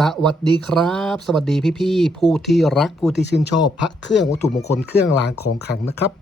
สวัสดีครับ สวัสดีพี่ๆผู้ที่รักผู้ที่ชื่นชอบพระเครื่องวัตถุมงคลเครื่องรางของขลังนะครับ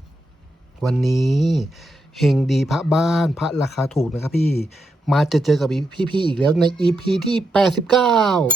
วันนี้เฮงดีพระบ้านพระราคาถูกนะครับพี่มาจะเจอกับพี่ๆอีกแล้วใน EP ที่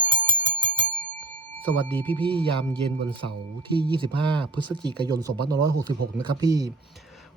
89 สวัสดีพี่ๆยามเย็นวันเสาร์ที่ 25 พฤศจิกายน2566 นะครับพี่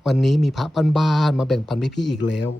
วันนี้มีพระบ้านๆมาแบ่งปันพี่ๆอีกแล้ว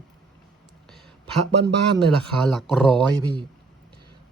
พระบ้านๆในราคาหลักร้อยพี่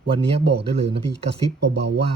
วันนี้บอกได้เลยนะพี่กระซิบเบาๆว่า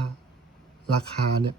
ราคาเนี่ย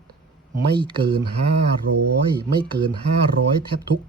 ไม่เกินห้าร้อยไม่เกินห้าร้อยแทบทุก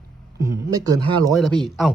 ไม่เกินห้าร้อยแล้วพี่ เอ้า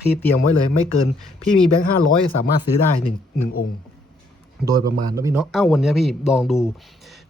พี่เตรียมไว้เลย ไม่เกิน พี่มีแบงค์ห้าร้อยสามารถซื้อได้หนึ่งหนึ่งองค์ โดยประมาณนะพี่เนาะเอ้าวันนี้พี่ลองดู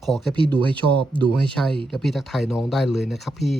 ขอแค่พี่ดูให้ชอบ ดูให้ใช่ แล้วพี่ทักทายน้องได้เลยนะครับ พี่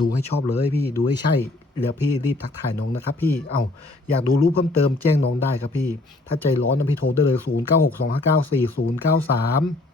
ดูให้ชอบเลยพี่ดูให้ใช่ แล้วพี่รีบทักทายน้องนะครับพี่ เอ้าอยากดูรูปเพิ่มเติมแจ้งน้องได้ครับพี่ ถ้าใจร้อนนะพี่โทรได้เลย 0 9 6 2 5 9 4 0 9 3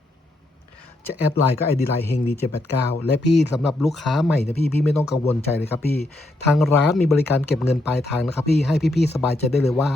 จะแอดไลน์ก็ไอดีไลน์เฮงดีเจแปดเก้าและพี่สำหรับลูกค้าใหม่นะพี่พี่ไม่ต้องกังวลใจเลยครับพี่ ทางร้านมีบริการเก็บเงินปลายทางนะครับพี่ให้พี่ๆสบายใจได้เลยว่า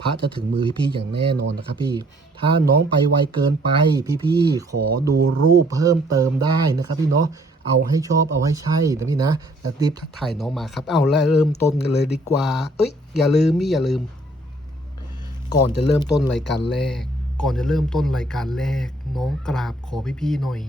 พระจะถึงมือพี่ๆอย่างแน่นอนนะครับพี่ ถ้าน้องไปไวเกินไปพี่ๆขอดูรูปเพิ่มเติมได้นะครับพี่เนาะ เอาให้ชอบเอาให้ใช่นะพี่นะแล้วรีบทักทายน้องมาครับ เอาแล้วเริ่มต้นกันเลยดีกว่า เอ้ยอย่าลืมนี่อย่าลืม ก่อนจะเริ่มต้นรายการแรก ก่อนจะเริ่มต้นรายการแรก น้องกราบขอพี่ๆหน่อย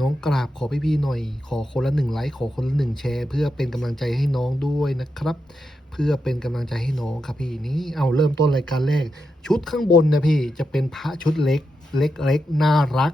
น้องกราบขอพี่ๆหน่อย ขอคนละหนึ่งไลค์ขอคนละหนึ่งแชร์ เพื่อเป็นกำลังใจให้น้องด้วยนะครับ เพื่อเป็นกำลังใจให้น้องครับพี่นี่เอาเริ่มต้นรายการแรก ชุดข้างบนนะพี่จะเป็นพระชุดเล็กเล็กๆน่ารัก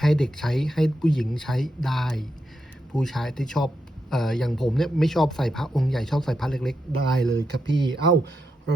ให้เด็กใช้ให้ผู้หญิงใช้ได้ ผู้ชายที่ชอบเอ่ออย่างผมเนี่ยไม่ชอบใส่พระองค์ใหญ่ชอบใส่พระเล็ก ๆ ได้เลยครับพี่ เอ้า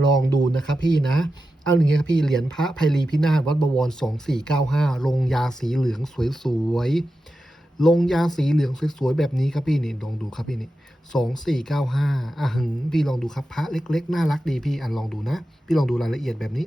ลองดูนะครับพี่นะ เอาอย่างเงี้ยครับพี่เหรียญพระไพรีพินาศวัดบวรสองสี่เก้าห้าลงยาสีเหลืองสวยๆ ลงยาสีเหลืองสวยๆแบบนี้ครับพี่นี่ลองดูครับพี่นี่สองสี่เก้าห้าอะหึงพี่ลองดูครับพระเล็กๆน่ารักดีพี่อะลองดูนะ พี่ลองดูรายละเอียดแบบนี้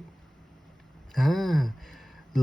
อ่า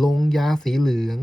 ลงยาสีเหลือง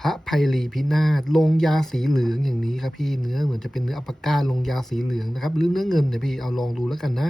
พระไพรีพินาศลงยาสีเหลืองอย่างนี้ครับพี่เนื้อเหมือนจะเป็นเนื้ออัปาก้าลงยาสีเหลืองนะครับ หรือเนื้อเงินเนี่ยพี่เอาลองดูแล้วกันนะ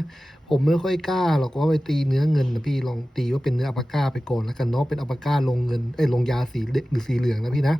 ผมไม่ค่อยกล้าหรอกว่าไปตีเนื้อเงินนะพี่ลองตีว่าเป็นเนื้ออัปาก้าไปก่อนแล้วกันเนาะเป็นอัปาก้าลงเงินเอ้ยลงยาสีหรือสีเหลืองนะพี่นะ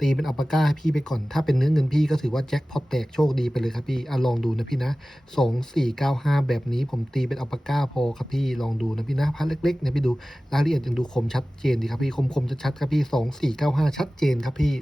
ตีเป็นอัปปาก้าให้พี่ไปก่อน ถ้าเป็นเนื้อเงินพี่ก็ถือว่าแจ็คพอตแตกโชคดีไปเลยครับพี่อะลองดูนะพี่นะสองสี่เก้าห้าแบบนี้ผมตีเป็นอัปปาก้าพอครับพี่ลองดูนะพี่นะพัดเล็กๆเนี่ยพี่ดูรายละเอียดยังดูคมชัดเจนดีครับพี่คมคมๆชัดๆครับพี่สองสี่เก้าห้าชัดเจนครับพี่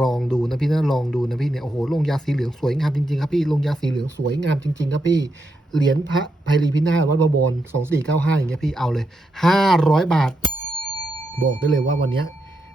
ลองดูนะพี่นะลองดูนะพี่เนี่ยโอ้โหลงยาสีเหลืองสวยงามจริงๆครับพี่ลงยาสีเหลืองสวยงามจริงๆครับพี่เหรียญพระไพรีพินาศวัดบวรสองสี่เก้าห้าอย่างเงี้ยพี่เอาเลยห้าร้อยบาท บอกได้เลยว่าวันเนี้ย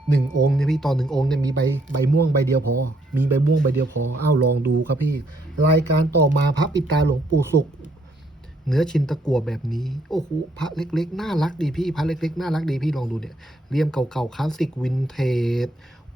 หนึ่งองค์เนี่ยพี่ตอนหนึ่งองค์เนี่ยมีใบใบม่วงใบเดียวพอ มีใบม่วงใบเดียวพออ้าวลองดูครับพี่ รายการต่อมาพระปิตาหลวงปู่สุขเนื้อชินตะกัวแบบนี้โอ้โหพระเล็กๆน่ารักดีพี่พระเล็กๆน่ารักดีพี่ลองดูเนี่ยเลี่ยมเก่าๆคลาสสิกวินเทจ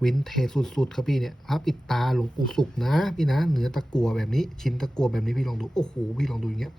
วินเทจสุดๆครับพี่เนี่ยพระปิดตาหลวงปู่สุขนะพี่นะเนื้อตะกัวแบบนี้ ชินตะกัวแบบนี้พี่ลองดูโอ้โหพี่ลองดูอย่างเงี้ย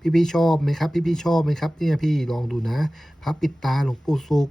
พี่พี่ๆชอบไหมครับ พี่พี่ๆชอบไหมครับเนี่ยพี่ลองดูนะ พระปิดตาหลวงปู่สุข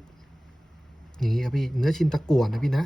อย่างนี้ครับพี่เนื้อชินตะกัวนะพี่นะ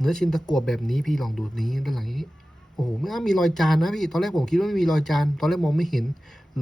เนื้อชินตะกัวแบบนี้พี่ลองดูนี้ด้านหลังนี้โอ้โหไม่อ้ามีรอยจานนะพี่ตอนแรกผมคิดว่าไม่มีรอยจานตอนแรกมองไม่เห็น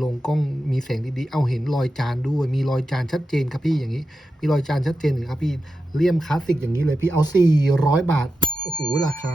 ลงกล้องมีแสงดีๆเอาเห็นรอยจานด้วย มีรอยจานชัดเจนครับพี่อย่างนี้ มีรอยจานชัดเจนอยู่ครับพี่เลี่ยมคลาสสิกอย่างนี้เลยพี่เอา 400 บาทโอ้โหราคา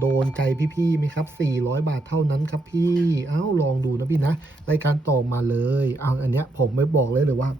โดนใจพี่ๆไหมครับ 400 บาทเท่านั้นครับพี่เอ้าลองดูนะพี่นะรายการต่อมาเลยเอาอันเนี้ยผมไม่บอกเลยเลยว่า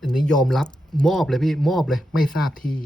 อันนี้ยอมรับ มอบเลยพี่มอบเลย ไม่ทราบที่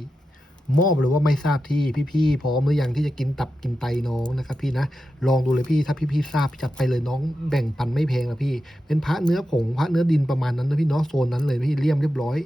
มอบเลยว่าไม่ทราบที่พี่ๆพร้อมหรือยังที่จะกินตับกินไตน้องนะครับ พี่นะลองดูเลยพี่ถ้าพี่ๆทราบจัดไปเลยน้องแบ่งปันไม่แพงนะพี่ เป็นพระเนื้อผงพระเนื้อดินประมาณนั้นนะพี่เนาะโซนนั้นเลยพี่เลี่ยมเรียบร้อย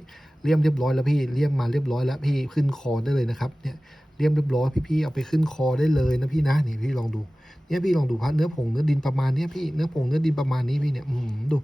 เลี่ยมเรียบร้อยแล้วพี่เลี่ยมมาเรียบร้อยแล้วพี่ขึ้นคอได้เลยนะครับเนี่ยเลี่ยมเรียบร้อยพี่ๆเอาไปขึ้นคอได้เลยนะพี่นะนี่พี่ลองดูเนี่ยพี่ลองดูพระเนื้อผงเนื้อดินประมาณเนี้ยพี่เนื้อผงเนื้อดินประมาณนี้พี่เนี่ยอืมดู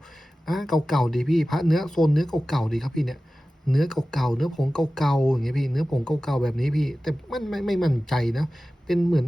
อะเก่าๆดีพี่พระเนื้อโซนเนื้อเก่าๆดีครับพี่เนี่ย เนื้อเก่าๆ เนื้อผงเก่าๆ อย่างเงี้ยพี่ เนื้อผงเก่าๆ แบบนี้พี่ แต่มันไม่ไม่มั่นใจนะ เป็นเหมือน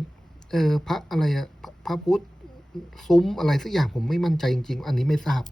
เออพระอะไรอะพระพุทธซุ้มอะไรสักอย่างผมไม่มั่นใจจริงๆ อันนี้ไม่ทราบ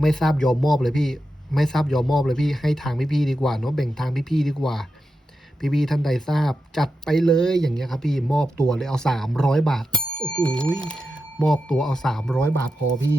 ไม่ทราบยอมมอบเลยพี่ ไม่ทราบยอมมอบเลยพี่ ให้ทางพี่ๆดีกว่าเนาะ แบ่งทางพี่ๆดีกว่า พี่ๆท่านใดทราบ จัดไปเลย อย่างเงี้ยครับพี่ มอบตัวเลยเอาสามร้อยบาท โอ้โห มอบตัวเอาสามร้อยบาทพอพี่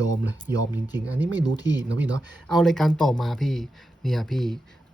ยอมเลย ยอมจริง ๆ อันนี้ไม่รู้ที่นะพี่เนาะเอารายการต่อมาพี่ เนี่ยพี่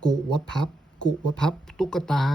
กุวัดพับกุวัดพับตุ๊กตา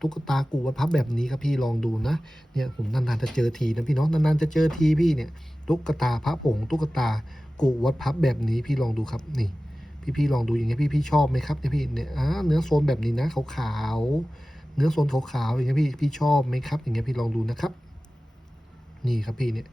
ตุ๊กตากุวัดพับแบบนี้ครับพี่ลองดูนะเนี่ยผมนานๆจะเจอทีนะพี่เน้องนานๆจะเจอทีพี่เนี่ย ตุ๊กตาพระผงตุ๊กตากุวัดพับแบบนี้พี่ลองดูครับนี่ พี่พี่ๆลองดูอย่างเงี้ยพี่พี่ๆชอบไหมครับเนี่ยพี่เนี่ยอ่าเนื้อโซนแบบนี้นะขาวๆเนื้อโซนขาวๆอย่างเงี้ยพี่พี่ชอบไหมครับอย่างเงี้ยพี่ลองดูนะครับ นี่ครับพี่เนี่ย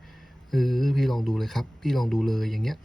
เออพี่ลองดูเลยครับ พี่ลองดูเลยอย่างเงี้ย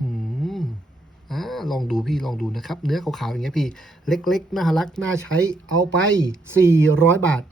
อืมอ่าลองดูพี่ลองดูนะครับ เนื้อขาวๆอย่างเงี้ยพี่ เล็กๆน่ารักน่าใช้เอาไป 400 บาท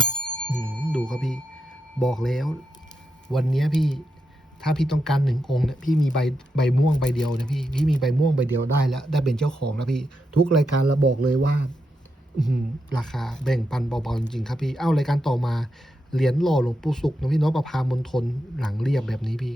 อืมดูครับพี่ บอกแล้ว วันเนี้ยพี่ ถ้าพี่ต้องการหนึ่งองค์เนี่ยพี่มีใบใบม่วงใบเดียวนะพี่พี่มีใบม่วงใบเดียวได้แล้ว ได้เป็นเจ้าของแล้วพี่ ทุกรายการเราบอกเลยว่าราคาแบ่งปันเบาๆจริงๆครับพี่ เอ้ารายการต่อมา เหรียญหล่อหลวงปู่ศุกร์นะพี่เน้องประพามณฑลหลังเรียบแบบนี้พี่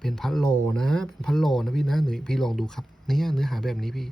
เป็นพัดโลนะ เป็นพัดโลนะพี่นะหนูพี่ลองดูครับเนี่ยเนื้อหาแบบนี้พี่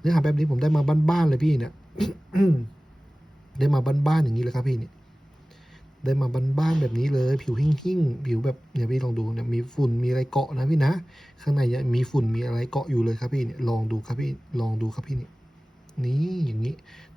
เนื้อหาแบบนี้ผมได้มาบ้านๆเลยพี่เนี่ยได้มาบ้านๆอย่างนี้เลยครับพี่เนี่ยได้มาบ้านๆแบบนี้เลย ผิวหิ่งๆผิวแบบเนี่ยพี่ลองดูเนี่ยมีฝุ่นมีอะไรเกาะนะพี่นะข้างในยังมีฝุ่นมีอะไรเกาะอยู่เลยครับพี่เนี่ยลองดูครับพี่ลองดูครับพี่เนี่ยนี่อย่างนี้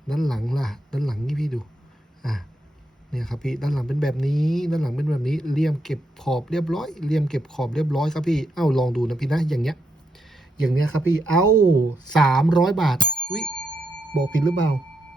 ด้านหลังล่ะ ด้านหลังนี่พี่ดู อะ เนี่ยครับพี่ด้านหลังเป็นแบบนี้ด้านหลังเป็นแบบนี้เลี่ยมเก็บขอบเรียบร้อยเลี่ยมเก็บขอบเรียบร้อยครับพี่เอ้าลองดูนะพี่นะอย่างเงี้ยอย่างเนี้ยครับพี่เอ้าสามร้อยบาทวิบอกผิดหรือเปล่า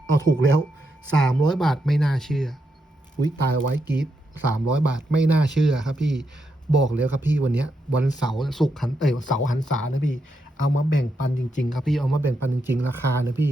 เอาถูกแล้วสามร้อยบาทไม่น่าเชื่อวิตายไว้กีดสามร้อยบาทไม่น่าเชื่อครับพี่บอกแล้วครับพี่วันเนี้ยวันเสาร์สุกร์หันเอ้ยเสาร์หันษานะพี่ เอามาแบ่งปันจริง ๆ ครับพี่เอามาแบ่งปันจริง ๆ ราคานะพี่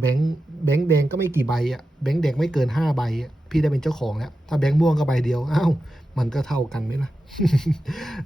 แบงค์แบงค์แดงก็ไม่กี่ใบอะแบงค์แดงไม่เกินห้าใบอะพี่ได้เป็นเจ้าของแล้ว ถ้าแบงค์ม่วงก็ใบเดียวอ้าวมันก็เท่ากันไหมล่ะ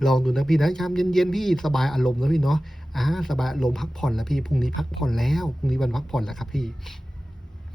ลองดูนะพี่นะยามเย็นๆพี่สบายอารมณ์นะพี่เนาะอ่าสบายอารมณ์พักผ่อนแล้วพี่พรุ่งนี้พักผ่อนแล้วพรุ่งนี้วันพักผ่อนแล้วครับพี่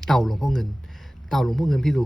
เต่าหลวงพ่อเงิน เต่าหลวงพ่อเงินพี่ดู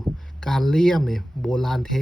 การเลี่ยมเนี่ยโบราณเท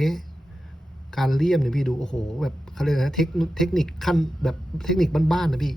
การเลี่ยมเนี่ยพี่ดูโอ้โห แบบเขาเรียกนะเทคนิคเทคนิคขั้นแบบเทคนิคบ้านๆนะพี่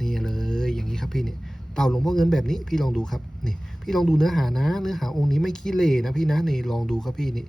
นี่เลยอย่างนี้ครับพี่เนี่ย เต่าหลวงพ่อเงินแบบนี้พี่ลองดูครับนี่พี่ลองดูเนื้อหานะ เนื้อหาองค์นี้ไม่ขี้เหร่นะพี่นะนี่ลองดูครับพี่นี่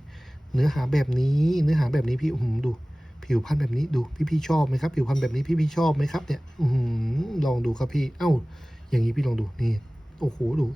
เนื้อหาแบบนี้ เนื้อหาแบบนี้พี่อือหือดู ผิวพันธุ์แบบนี้ดูพี่พี่ชอบไหมครับ ผิวพันธุ์แบบนี้พี่พี่ชอบไหมครับ เนี่ยอือหือลองดูครับพี่ เอ้า อย่างนี้พี่ลองดูนี่โอ้โหดู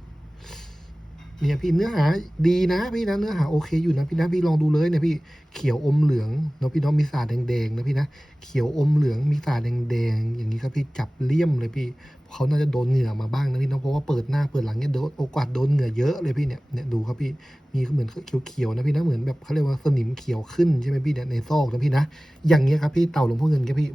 เนี่ยพี่เนื้อหาดีนะพี่นะเนื้อหาโอเคอยู่นะพี่นะพี่ลองดูเลยเนี่ยพี่เขียวอมเหลืองเนาะพี่น้องมีสาดแดงๆนะพี่นะ เขียวอมเหลืองมีสาดแดงๆอย่างนี้ครับพี่จับเลี่ยมเลยพี่เขาน่าจะโดนเหงื่อมาบ้างนะพี่เน้องเพราะว่าเปิดหน้าเปิดหลังเนี่ยโดนโอกาสโดนเหงื่อเยอะเลยพี่เนี่ยเนี่ยดูครับพี่มีเหมือนเขียวๆนะพี่นะเหมือนแบบเขาเรียกว่าสนิมเขียวขึ้นใช่ไหมพี่เนี่ยในซอกนะพี่นะอย่างเงี้ยครับพี่เต่าหลวงพ่อเงินครับพี่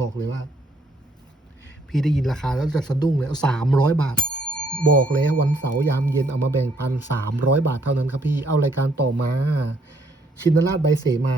บอกเลยว่า พี่ได้ยินราคาแล้วจะสะดุ้งเลยสามร้อยบาทบอกแล้ววันเสาร์ยามเย็นเอามาแบ่งปันสามร้อยบาทเท่านั้นครับพี่ เอารายการต่อมา ชินราชใบเสมา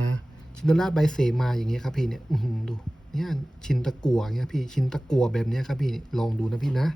ชินราชใบเสมาอย่างเงี้ยครับพี่เนี่ยอืดูเนี่ยชินตะกัวเงี้ยพี่ชินตะกัวแบบเนี้ยครับพี่ลองดูนะพี่นะ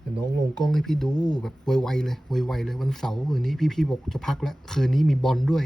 เดี๋ยวน้องลงกล้องให้พี่ดูแบบไวๆเลยไวๆเลยวันเสาร์คืนนี้พี่ๆบอกจะพักแล้วคืนนี้มีบอลด้วย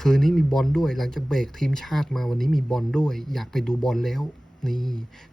คืนนี้มีบอลด้วย หลังจากเบรกทีมชาติมาวันนี้มีบอลด้วย อยากไปดูบอลแล้ว นี่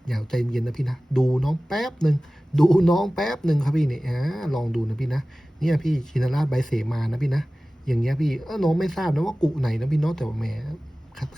อย่าใจเย็นนะพี่นะดูน้องแป๊บหนึ่งดูน้องแป๊บหนึ่งครับพี่เนี่ยอ่าลองดูนะพี่นะเนี่ยพี่ชินราชใบเสมานะพี่นะอย่างเงี้ยพี่เออน้องไม่ทราบนะว่ากุไหนนะพี่เนาะแต่ว่าแหม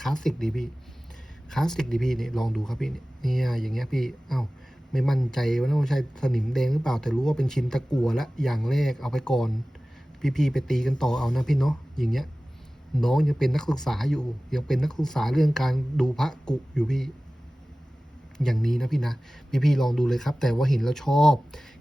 คลาสสิกดีพี่คลาสสิกดีพี่เนี่ยลองดูครับพี่เนี่ยเนี่ยอย่างเงี้ยพี่เอ้าไม่มั่นใจว่าน่าใช่สนิมแดงหรือเปล่าแต่รู้ว่าเป็นชินตะกัวละอย่างแรกเอาไปก่อน พี่ๆไปตีกันต่อเอานะพี่เนาะอย่างเงี้ยน้องยังเป็นนักศึกษาอยู่ ยังเป็นนักศึกษาเรื่องการดูพระกุอยู่พี่ อย่างนี้นะพี่นะพี่ๆลองดูเลยครับ แต่ว่าเห็นแล้วชอบ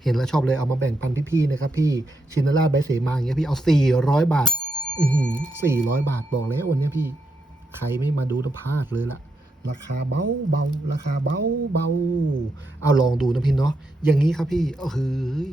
เห็นแล้วชอบเลยเอามาแบ่งปันพี่ๆนะครับพี่ชินราใบเสมาอย่างเงี้ยพี่เอาสี่ร้อยบาท อืสี่ร้อยบาทบอกแล้ววันเนี้ยพี่ ใครไม่มาดูนะพลาดเลยล่ะราคาเบาเบาราคาเบาเบาเอาลองดูนะพี่เนาะอย่างนี้ครับพี่เออเฮ้ย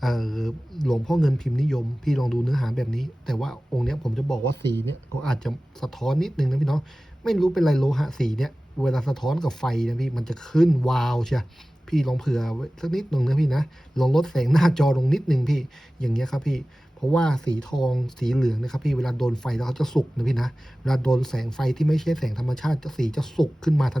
เออหลวงพ่อเงินพิมพ์นิยม พี่ลองดูเนื้อหาแบบนี้ แต่ว่าองค์เนี้ยผมจะบอกว่าสีเนี่ยก็อาจจะสะท้อนนิดนึงนะพี่เนาะไม่รู้เป็นไรโลหะสีเนี่ยเวลาสะท้อนกับไฟนะพี่มันจะขึ้นวาวเชียพี่ลองเผื่อสักนิดหนึ่งนะพี่นะลองลดแสงหน้าจอลงนิดนึงพี่ อย่างเงี้ยครับพี่ เพราะว่าสีทองสีเหลืองนะครับพี่เวลาโดนไฟแล้วเขาจะสุกนะพี่นะเวลาโดนแสงไฟที่ไม่ใช่แสงธรรมชาติจะสีจะสุกขึ้นมาทั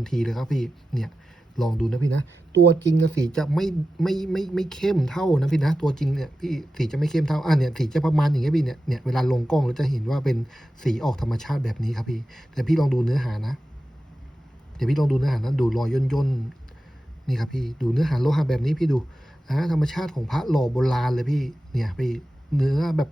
นทีเลยครับพี่เนี่ยลองดูนะพี่นะ ตัวจริงสีจะไม่ไม่ไม่ไม่เข้มเท่านะพี่นะ ตัวจริงเนี่ยพี่สีจะไม่เข้มเท่าอะเนี่ยสีจะประมาณอย่างเงี้ยพี่เนี่ยเนี่ยเวลาลงกล้องเราจะเห็นว่าเป็นสีออกธรรมชาติแบบนี้ครับพี่ แต่พี่ลองดูเนื้อหานะ เดี๋ยวพี่ลองดูเนื้อหานะดูรอยย่นย่นๆนี่ครับพี่ดูเนื้อหาโลหะแบบนี้พี่ดูอ่าธรรมชาติของพระหล่อโบราณเลยพี่เนี่ยพี่ เนื้อแบบ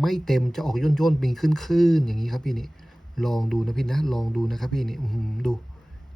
ไม่เต็มจะออกย่นย่นๆเป็นขึ้นขึ้นๆอย่างนี้ครับพี่นี่ลองดูนะพี่นะลองดูนะครับพี่นี่อื้อหือดู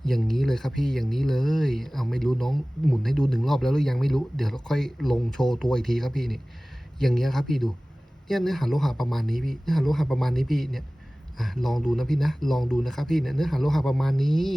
อย่างนี้เลยครับพี่อย่างนี้เลยเอาไม่รู้น้องหมุนให้ดูหนึ่งรอบแล้วหรือยังไม่รู้เดี๋ยวเราค่อยลงโชว์ตัวอีกทีครับพี่นี่อย่างเงี้ยครับพี่ดูเนี่ยเนื้อหาโลหะประมาณนี้พี่เนื้อหาโลหะประมาณนี้พี่เนี่ยอลองดูนะพี่นะลองดูนะครับพี่เนี่ยเนื้อหาโลหะประมาณนี้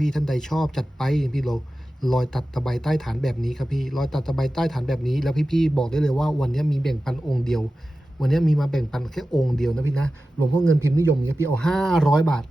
พี่ๆท่านใดชอบจัดไปพี่เรา รอยตัดตะไบใต้ฐานแบบนี้ครับพี่รอยตัดตะไบใต้ฐานแบบนี้ แล้วพี่ๆบอกได้เลยว่าวันนี้มีแบ่งปันองค์เดียว วันนี้มีมาแบ่งปันแค่องค์เดียวนะพี่นะหลวงพ่อเงินพิมพ์นิยมเนี่ยพี่เอาห้าร้อยบาท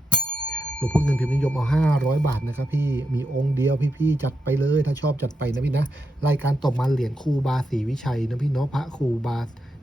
หลวงพ่อเงินพิมพ์นิยมเอาห้าร้อยบาทนะครับพี่มีองค์เดียวพี่ๆจัดไปเลยถ้าชอบจัดไปนะพี่นะรายการต่อมาเหรียญครูบาศรีวิชัยนะพี่เนาะพระครูบา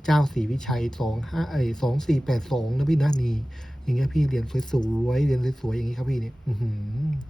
เจ้าศรีวิชัยสองห้าเอ้สองสี่แปดสองนะพี่นะนี่อย่างเงี้ยพี่เหรียญสวยๆเหรียญสวยๆอย่างงี้ครับพี่เนี่ย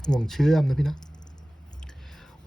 ห่วงเชื่อมนะพี่นะ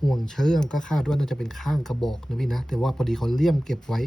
ห่วงเชื่อมก็คาดว่าน่าจะเป็นข้างกระบอกนะพี่นะ แต่ว่าพอดีเขาเลี่ยมเก็บไว้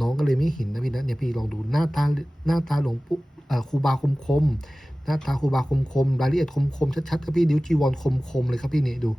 น้องก็เลยไม่เห็นนะพี่นะเนี่ยพี่ลองดูหน้าตาหน้าตาหลวงปู่ครูบาคมคมหน้าตาครูบาคมคมรายละเอียดคมคมชัดๆครับพี่นิ้วจีวรคมคมเลยครับพี่นี่ดู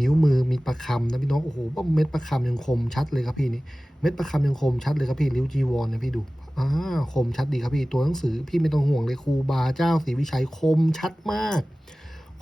นิ้วมือมีประคำนะพี่น้องโอ้โหเม็ดประคำยังคมชัดเลยครับพี่นี่เม็ดประคำยังคมชัดเลยครับพี่นิ้วจีวรเนี่ยพี่ดูอ่าคมชัดดีครับพี่ตัวหนังสือพี่ไม่ต้องห่วงเลยครูบาเจ้าศรีวิชัยคมชัดมาก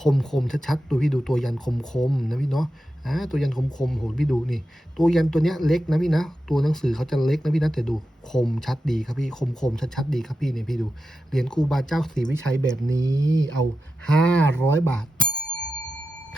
คมคมชัดๆดูพี่ดูตัวยันคมคมนะพี่เนาะ อ่าตัวยันคมคมโหพี่ดูนี่ ตัวยันตัวเนี้ยเล็กนะพี่นะ ตัวหนังสือเขาจะเล็กนะพี่นะแต่ดูคมชัดดีครับพี่คมคมชัดชัดดีครับพี่เนี่ยพี่ดูเหรียญครูบาเจ้าศรีวิชัยแบบนี้เอาห้าร้อยบาท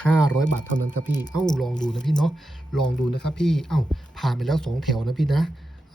ห้าร้อยบาทเท่านั้นครับพี่ เอ้าลองดูนะพี่เนาะลองดูนะครับพี่ เอ้าผ่านไปแล้วสองแถวนะพี่นะ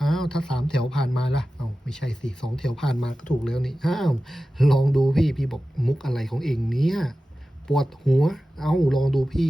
อ้าวถ้าสามแถวผ่านมาล่ะ เอ้าไม่ใช่สิสองแถวผ่านมาก็ถูกแล้วนี่ อ้าวลองดูพี่พี่บอกมุกอะไรของเองเนี่ย ปวดหัว เอ้าลองดูพี่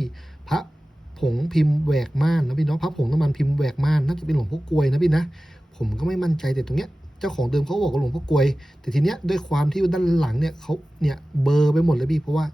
พระ ผงพิมพ์แหวกม่านนะพี่เนาะพระผงน้ำมันพิมพ์แหวกม่านน่าจะเป็นหลวงพ่อกลวยนะพี่นะผมก็ไม่มั่นใจแต่ตรงเนี้ยเจ้าของเดิมเขาบอกว่าหลวงพ่อกลวย แต่ทีเนี้ยด้วยความที่ด้านหลังเนี่ยเขาเนี่ยเบลอร์ไปหมดเลยพี่เพราะว่า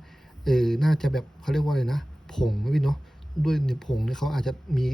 เออน่าจะแบบเขาเรียกว่าอะไรนะผงนะพี่เนาะด้วยเนี่ยผงเนี่ยเขาอาจจะมี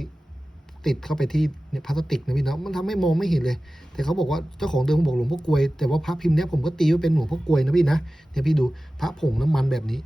ติดเข้าไปที่เนี่ยพลาสติกนะพี่เนาะมันทำให้มองไม่เห็นเลย แต่เขาบอกว่าเจ้าของเดิมเขาบอกหลวงพ่อกลวย แต่ว่าพระพิมพ์เนี้ยผมก็ตีว่าเป็นหลวงพ่อกลวยนะพี่นะเนี่ยพี่ดูพระผงน้ำมันแบบนี้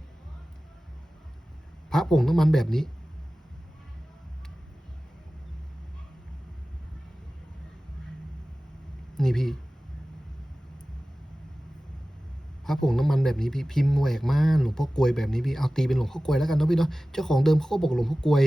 พระผงน้ำมันแบบนี้ นี่พี่พระผงน้ำมันแบบนี้พี่พิมพ์แหวกม่านหลวงพ่อกลวยแบบนี้พี่เอาตีเป็นหลวงพ่อกลวยแล้วกันนะพี่เนาะเจ้าของเดิมเขาก็บอกหลวงพ่อกลวย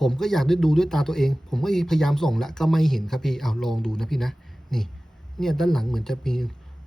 ผมก็อยากได้ดูด้วยตาตัวเอง ผมก็พยายามส่องล้วก็ไม่เห็นครับพี่เอาลองดูนะพี่นะนี่ เนี่ยด้านหลังเหมือนจะมี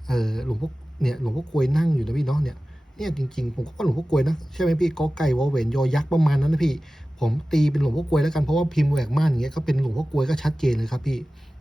เออหลวงพ่อเนี่ยหลวงพ่อกลวยนั่งอยู่นะพี่เนาะเนี่ยเนี่ยจริงๆผมก็ว่าหลวงพ่อกลวยนะใช่ไหมพี่กอไก่วอเหวนยอยักษ์ประมาณนั้นนะพี่ ผมตีเป็นหลวงพ่อกลวยแล้วกันเพราะว่าพิมพ์แหวกม่านอย่างเงี้ยก็เป็นหลวงพ่อกลวยก็ชัดเจนเลยครับพี่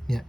เนี่ย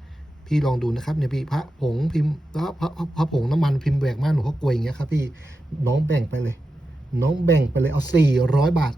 พี่ลองดูนะครับเนี่ยพี่พระผงพิมพ์พระพระพระพระผงน้ำมันพิมพ์แหวกมานหลวงพ่อกลวยอย่างเงี้ยครับพี่น้องแบ่งไปเลย น้องแบ่งไปเลยเอาสี่ร้อยบาท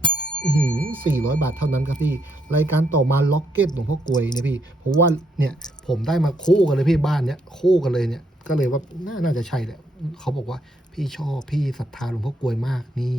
สี่ร้อยบาทเท่านั้นครับพี่ รายการต่อมาล็อกเก็ตหลวงพ่อกลวยเนี่ยพี่ เพราะว่าเนี่ยผมได้มาคู่กันเลยพี่บ้านเนี้ยคู่กันเลยเนี่ยก็เลยว่าน่าน่าจะใช่แหละเขาบอกว่าพี่ชอบพี่ศรัทธาหลวงพ่อกลวยมากนี่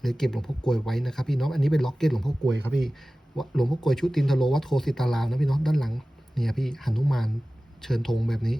เลยเก็บหลวงพ่อกลวยไว้นะครับพี่น้องอันนี้เป็นล็อกเก็ตหลวงพ่อกลวยครับพี่หลวงพ่อกลวยชุตินทโลวัดโคสิตารามนะพี่น้องด้านหลังเนี่ยพี่หนุมาน เชิญธงแบบนี้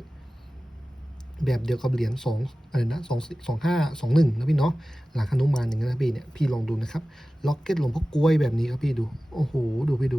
แบบเดียวกับเหรียญสองอะไรนะสองสองห้าสองหนึ่งนะพี่เนาะหลังหนุมานอย่างนั้นนะพี่เนี่ยพี่ลองดูนะครับล็อกเก็ตหลวงพ่อกล้วยแบบนี้ครับพี่ดูโอ้โหดูพี่ดู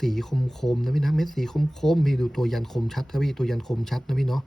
สีคมคมนะพี่นะเม็ดสีคมคมพี่ดูตัวยันคมชัดนะพี่ตัวยันคมชัดนะพี่เนาะ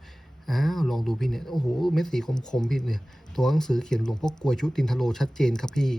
อ้าวลองดูพี่เนี่ยโอ้โหเม็ดสีคมคมพี่เนี่ยตัวหนังสือเขียนหลวงพ่อกล้วยชุตินทโลชัดเจนครับพี่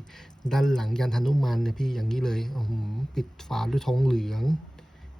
ด้านหลังยันธนุมานเนี่ยพี่อย่างนี้เลยโอ้โหปิดฝาด้วยทองเหลือง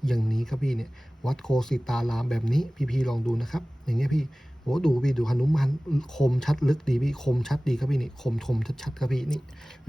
อย่างนี้ครับพี่เนี่ยวัดโคสิตารามแบบนี้พี่ๆลองดูนะครับ อย่างเงี้ยพี่โอ้ดูพี่ดูหนุมานคมชัดลึกดีพี่คมชัดดีครับพี่นี่คมคมชัดๆครับพี่นี่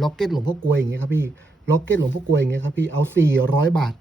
ล็อกเก็ตหลวงพ่อกลวยอย่างเงี้ยครับพี่ล็อกเก็ตหลวงพ่อกลวยอย่างเงี้ยครับพี่เอาสี่ร้อยบาท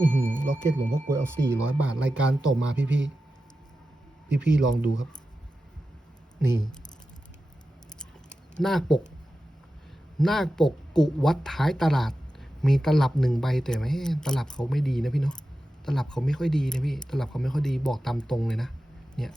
อือหือล็อกเก็ตหลวงพ่อกลวยเอาสี่ร้อยบาทรายการต่อมาพี่พี่พี่พี่ๆลองดูครับ นี่ หน้าปก หน้าปกกุวัดท้ายตลาด มีตลับหนึ่งใบแต่ไม่ตลับเขาไม่ดีนะพี่เนาะตลับเขาไม่ค่อยดีนะพี่ตลับเขาไม่ค่อยดีบอกตามตรงเลยนะเนี่ย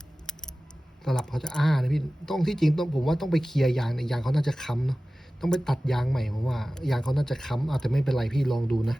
ตลับเขาจะอ้านะพี่ต้องที่จริงต้องผมว่าต้องไปเคลียร์ยางเนี่ยยางเขาน่าจะค้ำเนาะต้องไปตัดยางใหม่ผมว่ายางเขาน่าจะค้ำเอาแต่ไม่เป็นไรพี่ลองดูนะ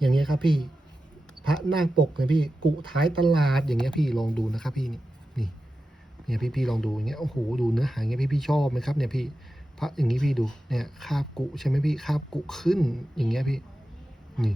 อย่างเงี้ยครับพี่ พระนาคปกเนี่ยพี่กุท้ายตลาดอย่างเงี้ยพี่ลองดูนะครับพี่นี่นี่เนี่ยพี่พี่ลองดูอย่างเงี้ยโอ้โหดูเนื้อหาเงี้ยพี่พี่ชอบไหมครับเนี่ยพี่ พระอย่างงี้พี่ดูเนี่ยคาบกุใช่ไหมพี่คาบกุขึ้นอย่างเงี้ยพี่นี่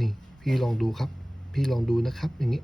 นี่ พี่ลองดูครับ พี่ลองดูนะครับ อย่างนี้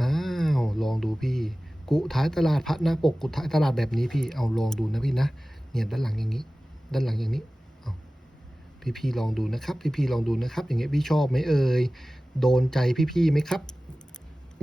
อ้าวลองดูพี่ กุท้ายตลาดพระหน้าปกกุท้ายตลาดแบบนี้พี่เอาลองดูนะพี่นะเนี่ยด้านหลังอย่างนี้ ด้านหลังอย่างนี้เอาพี่พี่ๆลองดูนะครับ พี่พี่ๆลองดูนะครับ อย่างเงี้ยพี่ชอบไหมเอ่ยโดนใจพี่พี่ๆไหมครับ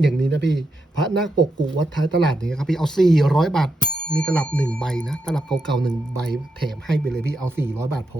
อย่างนี้นะพี่ พระนาคปกกุวัดท้ายตลาดอย่างเงี้ยครับพี่เอาสี่ร้อยบาทมีตลับหนึ่งใบนะ ตลับเก่าๆหนึ่งใบ แถมให้ไปเลยพี่เอาสี่ร้อยบาทพอ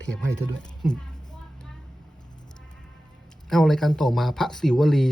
แถมให้เธอด้วย เอารายการต่อมาพระศิวลี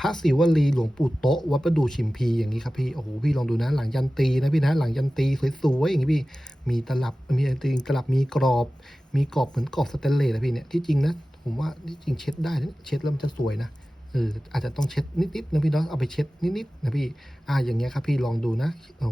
พระศิวลีหลวงปู่โตะวัดประดู่ชิมพีอย่างนี้ครับพี่โอ้โหพี่ลองดูนะ หลังยันตีนะพี่นะ หลังยันตีสวยๆอย่างนี้พี่ มีตลับมีตีตลับมีกรอบ มีกรอบเหมือนกรอบสแตนเลสนะพี่เนี่ยที่จริงนะผมว่าที่จริงเช็ดได้นะเช็ดแล้วมันจะสวยนะ เอออาจจะต้องเช็ดนิดๆนะพี่เนาะเอาไปเช็ดนิดๆนะพี่อ่าอย่างเงี้ยครับพี่ลองดูนะเอา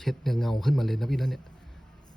เช็ดเงาขึ้นมาเลยนะพี่นะเนี่ย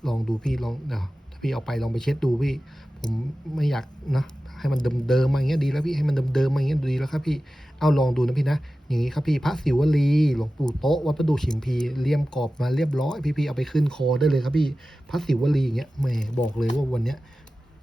ลองดูพี่ลองเดี๋ยวถ้าพี่เอาไปลองไปเช็ดดูพี่ ผมไม่อยากนะให้มันเดิมๆมาอย่างเงี้ยดีแล้วพี่ให้มันเดิมๆมาอย่างเงี้ยดีแล้วครับพี่เอาลองดูนะพี่นะอย่างงี้ครับพี่พระศิวลีหลวงปู่โต๊ะวัดประดูฉิมพีเลี่ยมกรอบมาเรียบร้อยพี่ๆเอาไปขึ้นคอได้เลยครับพี่พระศิวลีอย่างเงี้ยแหมบอกเลยว่าวันเนี้ย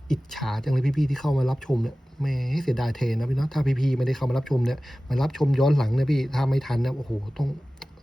อิจฉาจังเลยพี่ๆที่เข้ามารับชมเนี่ย แหมเสียดายเทนนะพี่เนาะถ้าพี่ๆไม่ได้เข้ามารับชมเนี่ยมารับชมย้อนหลังเนี่ยพี่ถ้าไม่ทันนะโอ้โหต้อง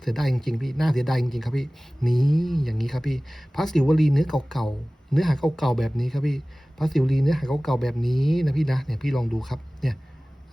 เสียดายจริงๆพี่น่าเสียดายจริงๆครับพี่นี่อย่างนี้ครับพี่พระศิวลีเนื้อเก่าๆเนื้อหาเก่าๆแบบนี้ครับพี่พระศิวลีเนื้อหาเก่าๆแบบนี้นะพี่นะเนี่ยพี่ลองดูครับเนี่ย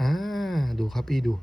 อ่าดูครับพี่ดู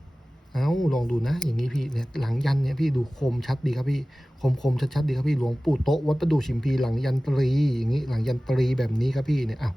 เอาลองดูนะ อย่างนี้พี่เนี่ยหลังยันเนี่ยพี่ดูคมชัดดีครับพี่คมคมชัดๆดีครับพี่หลวงปู่โต๊ะวัดประดู่ชิมพีหลังยันตรีอย่างนี้หลังยันตรีแบบนี้ครับพี่เนี่ยอ้าว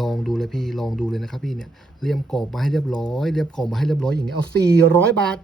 ลองดูเลยพี่ลองดูเลยนะครับพี่เนี่ยเลี่ยมกรอบมาให้เรียบร้อยเรียบกรอบมาให้เรียบร้อยอย่างนี้ยเอาสี่ร้อยบาท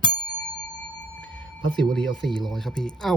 พระศิวลีเอาสี่ร้อยครับพี่เอ้า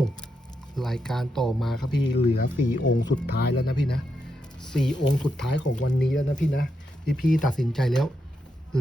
รายการต่อมาครับพี่เหลือสี่องค์สุดท้ายแล้วนะพี่นะสี่องค์สุดท้ายของวันนี้แล้วนะพี่นะพี่พี่ตัดสินใจแล้ว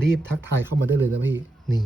รีบทักทายเข้ามาได้เลยนะพี่นี่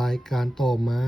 รายการต่อมา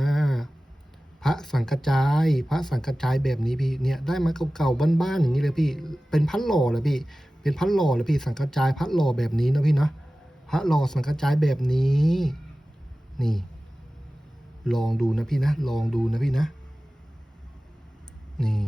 พระสังกระจาย พระสังกระจายแบบนี้พี่เนี่ยได้มาเก่าๆบ้านๆอย่างนี้เลยพี่ เป็นพัดหล่อเลยพี่ เป็นพัดหล่อเลยพี่สังกระจายพัดหล่อแบบนี้นะพี่นะพระหล่อสังกระจายแบบนี้ นี่ ลองดูนะพี่นะ ลองดูนะพี่นะ นี่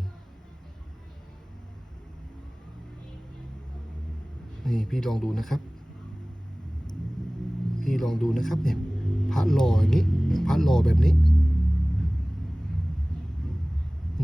นี่พี่ลองดูนะครับ พี่ลองดูนะครับเนี่ยพระหล่ออย่างนี้พระหล่อแบบนี้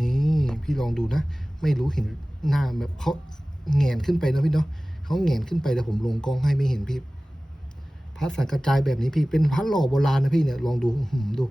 นี่พี่ลองดูนะ ไม่รู้เห็นหน้าแบบเขาแงนขึ้นไปนะพี่เนาะเขาแงนขึ้นไปแต่ผมลงกล้องให้ไม่เห็นพี่พระสังกระจายแบบนี้พี่เป็นพระหล่อโบราณนะพี่เนี่ยลองดูหือดู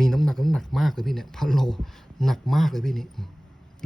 มีน้ำหนักน้ำหนักมากเลยพี่เนี่ยพระหล่อหนักมากเลยพี่นี่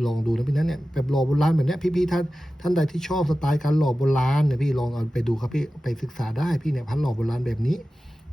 ลองดูนะพี่นะเนี่ยแบบหล่อโบราณแบบเนี้ยพี่ๆท่านท่านใดที่ชอบสไตล์การหล่อโบราณเนี่ยพี่ลองเอาไปดูครับพี่ไปศึกษาได้พี่เนี่ยพระหล่อโบราณแบบนี้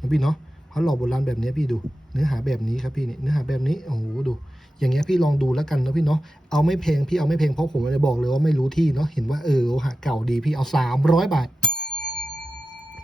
นะพี่เนาะ พระหล่อโบราณแบบนี้พี่ดู เนื้อหาแบบนี้ครับพี่เนี่ยเนื้อหาแบบนี้โอ้โหดู อย่างเงี้ยพี่ลองดูแล้วกันนะพี่เนาะเอาไม่เพลงพี่เอาไม่เพลงเพราะผมไม่ได้บอกเลยว่าไม่รู้ที่เนาะเห็นว่าเออโลหะเก่าดีพี่เอาสามร้อยบาท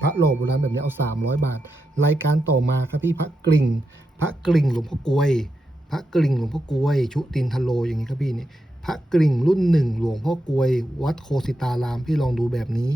พระหล่อโบราณแบบนี้เอาสามร้อยบาท รายการต่อมาครับพี่พระกริ่ง พระกริ่งหลวงพ่อกลวย พระกริ่งหลวงพ่อกลวย ชุตินทโลอย่างนี้ครับพี่เนี่ยพระกริ่งรุ่นหนึ่งหลวงพ่อกลวย วัดโคสิตารามพี่ลองดูแบบนี้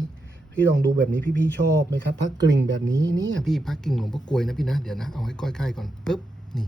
พี่ลองดูแบบนี้พี่ๆชอบไหมครับพระกริ่งแบบนี้เนี่ยพี่พระกริ่งหลวงพ่อกลวยนะพี่นะเดี๋ยวนะเอาให้ใกล้ๆก่อนปึ๊บนี่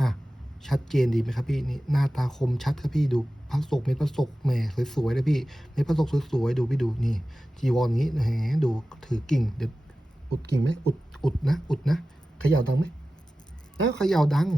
อะชัดเจนดีไหมครับพี่นี่หน้าตาคมชัดครับพี่ดูพระศกเม็ดพระศกแหมสวยๆเลยพี่เม็ดพระศกสวยๆดูพี่ดูนี่จีวรนี้แหมดูถือกิ่งเดี๋ยวอุดกิ่งไหมอุดอุดนะ อุดนะขย่าดังไหมเอ้าเขย่าดัง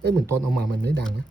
เอ้เหมือนตอนเอามามันไม่ดังนะ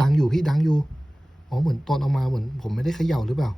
ดังอยู่พี่ดังอยู่อ๋อเหมือนตอนเอามาเหมือนผมไม่ได้เขย่าหรือเปล่า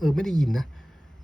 เออไม่ได้ยินนะ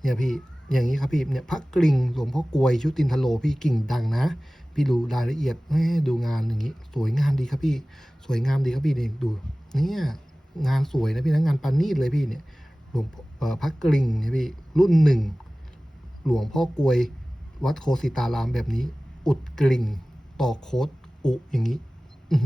เนี่ยพี่อย่างนี้ครับพี่เนี่ยพระกริ่งหลวงพ่อกลวยชุตินทโลพี่กิ่งดังนะ พี่ดูรายละเอียดแม่ดูงานอย่างนี้ สวยงามดีครับพี่ สวยงามดีครับพี่นี่ดูเนี่ยงานสวยนะพี่นะงานปานนีดเลยพี่เนี่ยหลวงพ่อพระกริ่งเนี่ยพี่รุ่นหนึ่งหลวงพ่อกลวย วัดโคสิตารามแบบนี้ อุดกริ่งต่อโคดอุอย่างนี้อื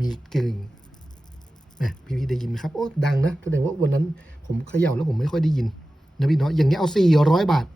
มีกริ่ง พี่พี่ได้ยินไหมครับ โอ้ดังนะแสดงว่าวันนั้นผมเขย่าแล้วผมไม่ค่อยได้ยินนะพี่เนาะอย่างเงี้ยเอา400บาท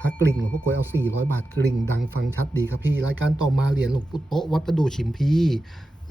พักกลิ่งหลวงพ่อกลวยเอา400บาทกลิ่งดังฟังชัดดีครับพี่ รายการต่อมาเหรียญหลวงปู่โตะวัดประดูชิมพี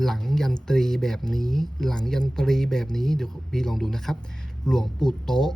หลังยันตรีแบบนี้ หลังยันตรีแบบนี้เดี๋ยวพี่ลองดูนะครับ หลวงปู่โตะ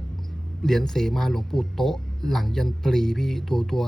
เหรียญเสมาหลวงปู่โตะหลังยันตรีพี่ตัวตัว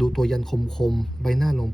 ดูตัวยันคมคมใบหน้าหลวง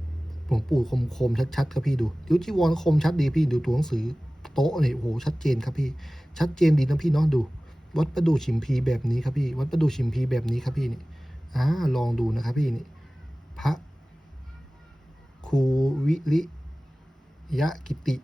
หลวงปู่คมคมชัดๆครับพี่ดูดูจีวรคมชัดดีพี่ดูตัวหนังสือ โต๊ะเนี่ยโอ้โหชัดเจนครับพี่ ชัดเจนดีนะพี่เนาะดู วัดประดู่ชิมพีแบบนี้ครับพี่ วัดประดู่ชิมพีแบบนี้ครับพี่นี่อ่าลองดูนะครับพี่นี่พระครูวิริยะกิติ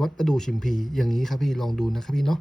วัดประดู่ชิมพีอย่างนี้ครับพี่ลองดูนะครับพี่เนาะ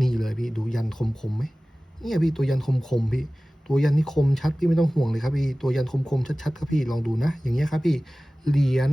นี่เลยพี่ดูยันคมคมไหมเนี่ยพี่ตัวยันคมคมพี่ ตัวยันนี่คมชัดพี่ไม่ต้องห่วงเลยครับพี่ตัวยันคมคมชัดๆครับพี่ลองดูนะ อย่างเงี้ยครับพี่เหรียญ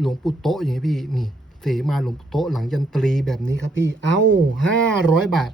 หลวงปู่โตอย่างเงี้ยพี่นี่ เสมาหลวงโตะหลังยันตรีแบบนี้ครับพี่ เอ้าห้าร้อยบาท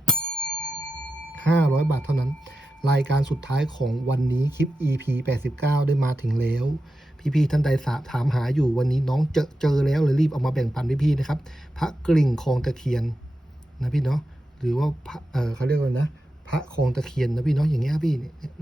ห้าร้อยบาทเท่านั้น รายการสุดท้ายของวันนี้คลิป EP 89 ได้มาถึงแล้ว พี่ๆท่านใดถามหาอยู่วันนี้น้องเจอเจอแล้วเลยรีบเอามาแบ่งปันพี่ๆนะครับ พระกริ่งคลองตะเคียนนะพี่เนาะหรือว่าพระเออเขาเรียกว่านะ พระคลองตะเคียนนะพี่เนาะอย่างเงี้ยพี่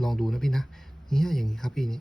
ลองดูนะพี่นะเนี่ยอย่างนี้ครับพี่นี่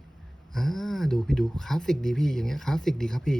อ่าดูพี่ดูคลาสสิกดีพี่อย่างเงี้ยคลาสสิกดีครับพี่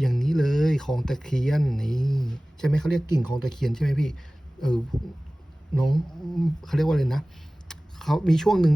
อย่างนี้เลยคลองตะเคียนนี่ใช่ไหมเขาเรียกกิ่งคลองตะเคียนใช่ไหมพี่เออน้องเขาเรียกว่าอะไรนะเขามีช่วงหนึ่ง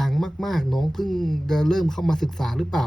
ดังมาก ๆ น้องเพิ่งจะเริ่มเข้ามาศึกษาหรือเปล่า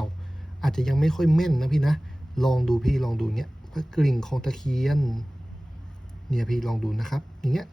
อาจจะยังไม่ค่อยแม่นนะพี่นะลองดูพี่ลองดูเนี้ยพระกริ่งคลองตะเคียน เนี่ยพี่ลองดูนะครับ อย่างเงี้ย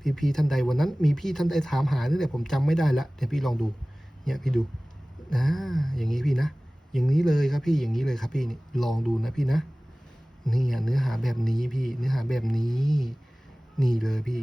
พี่พี่ท่านใดวันนั้น มีพี่ท่านใดถามหาเนี่แต่ผมจำไม่ได้ละเดี๋ยวพี่ลองดู เนี่ยพี่ดูนะอย่างนี้พี่นะ อย่างนี้เลยครับพี่อย่างนี้เลยครับพี่นี่ลองดูนะพี่นะนี่เนื้อหาแบบนี้พี่ เนื้อหาแบบนี้ นี่เลยพี่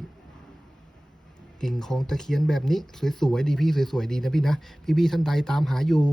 กิ่งของตะเคียนแบบนี้ สวยๆดีพี่สวยๆดีนะพี่นะพี่พี่ท่านใดตามหาอยู่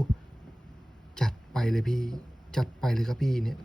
จัดไปเลยพี่ จัดไปเลยครับพี่เนี่ย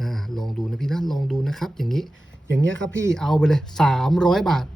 อ่าลองดูนะพี่นะลองดูนะครับ อย่างนี้ อย่างเงี้ยครับพี่เอาไปเลยสามร้อยบาท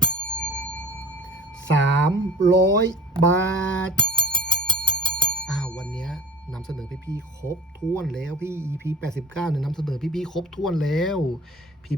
สามร้อยบาทอ้าววันเนี้ย นำเสนอพี่ๆครบถ้วนแล้วพี่ EP 89เนี่ยนำเสนอพี่ๆครบถ้วนแล้ว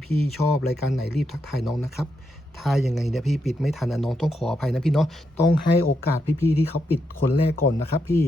พี่ๆชอบรายการไหนรีบทักทายน้องนะครับ ถ้ายังไงเนี่ยพี่ปิดไม่ทันนะน้องต้องขออภัยนะพี่เนาะต้องให้โอกาสพี่ๆที่เขาปิดคนแรกก่อนนะครับ พี่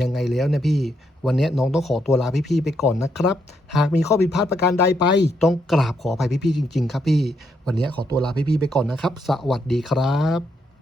ยังไงแล้วเนี่ยพี่ วันนี้น้องต้องขอตัวลาพี่ๆไปก่อนนะครับ หากมีข้อผิดพลาดประการใดไป ต้องกราบขออภัยพี่ๆจริง ๆ ครับพี่ วันนี้ขอตัวลาพี่ๆไปก่อนนะครับ สวัสดีครับ